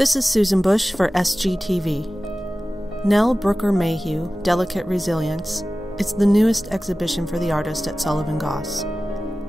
This is Susan Bush for SGTV. Nell Brooker Mayhew, Delicate Resilience. It's the newest exhibition for the artist at Sullivan Goss.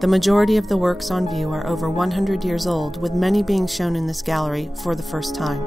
The majority of the works on view are over 100 years old, with many being shown in this gallery for the first time.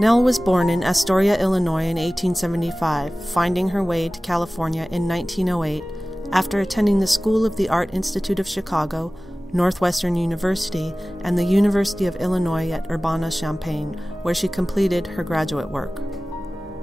Nell was born in Astoria, Illinois in 1875, finding her way to California in 1908 after attending the School of the Art Institute of Chicago, Northwestern University, and the University of Illinois at Urbana Champaign, where she completed her graduate work.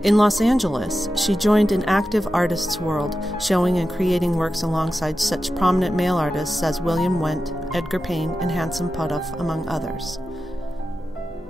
In Los Angeles, she joined an active artists' world, showing and creating works alongside such prominent male artists as William Wendt, Edgar Payne, and Hanson Puthuff, among others.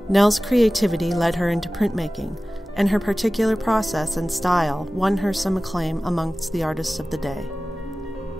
Nell's creativity led her into printmaking, and her particular process and style won her some acclaim amongst the artists of the day.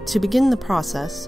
To begin the process,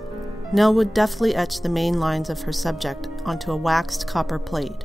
Nell would deftly etch the main lines of her subject onto a waxed copper plate.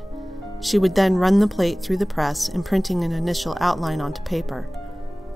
She would then run the plate through the press, imprinting an initial outline onto paper.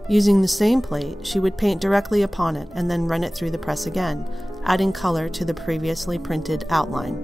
Using the same plate, she would paint directly upon it and then run it through the press again, adding color to the previously printed outline.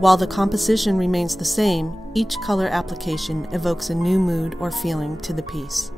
While the composition remains the same, each color application evokes a new mood or feeling to the piece.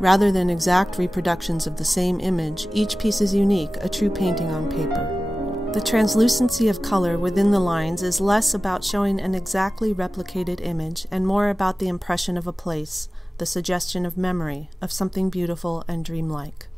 Rather than exact reproductions of the same image, each piece is unique, a true painting on paper. The translucency of color within the lines is less about showing an exactly replicated image and more about the impression of a place, the suggestion of memory, of something beautiful and dreamlike.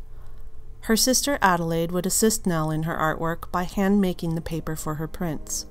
Her sister Adelaide would assist Nell in her artwork by hand making the paper for her prints.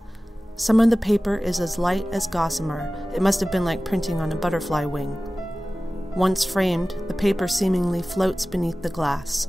Some of the paper is as light as gossamer. It must have been like printing on a butterfly wing. Once framed, the paper seemingly floats beneath the glass.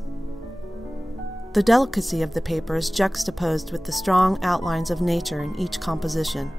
The delicacy of the paper is juxtaposed with the strong outlines of nature in each composition.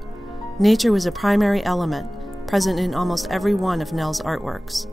Nature was a primary element, present in almost every one of Nell's artworks.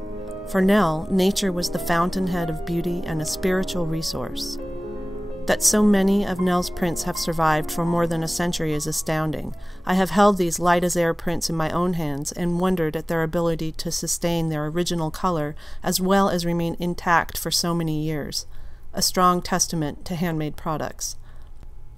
For Nell, nature was the fountainhead of beauty and a spiritual resource. That so many of Nell's prints have survived for more than a century is astounding. I have held these light as air prints in my own hands and wondered at their ability to sustain their original color as well as remain intact for so many years a strong testament to handmade products.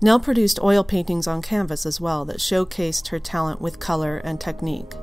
Nell produced oil paintings on canvas as well that showcased her talent with color and technique.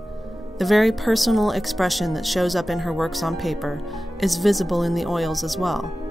The very personal expression that shows up in her works on paper is visible in the oils as well.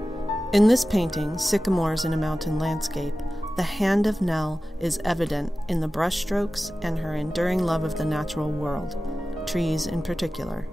In this painting, Sycamores in a Mountain Landscape, the hand of Nell is evident in the brushstrokes and her enduring love of the natural world, trees in particular.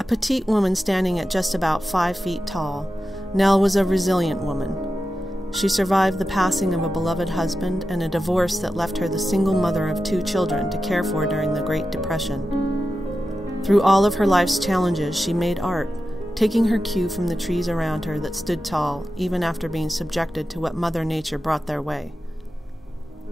A petite woman standing at just about five feet tall, Nell was a resilient woman. She survived the passing of a beloved husband and a divorce that left her the single mother of two children to care for during the Great Depression. Through all of her life's challenges, she made art, taking her cue from the trees around her that stood tall, even after being subjected to what Mother Nature brought their way.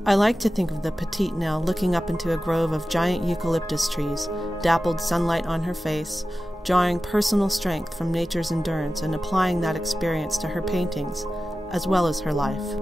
I like to think of the petite Nell looking up into a grove of giant eucalyptus trees, dappled sunlight on her face, drawing personal strength from nature's endurance and applying that experience to her paintings, as well as her life.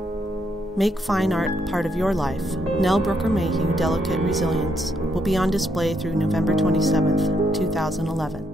Make fine art part of your life. Nell Brooker Mayhew Delicate Resilience will be on display through November 27, 2011.